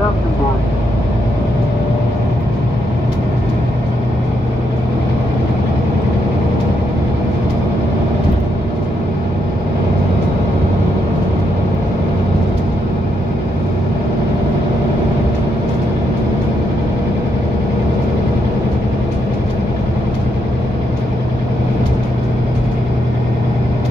Luxembourg.